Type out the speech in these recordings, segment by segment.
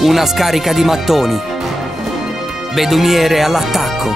una scarica di mattoni, bedumiere all'attacco,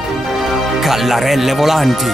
callarelle volanti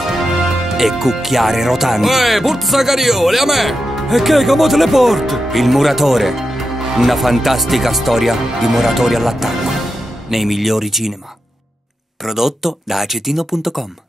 e cucchiare rotanti. Ehi, puzza cariole, a me! E che camote le porte? Il muratore, una fantastica storia di muratori all'attacco, nei migliori cinema. Prodotto da acetino.com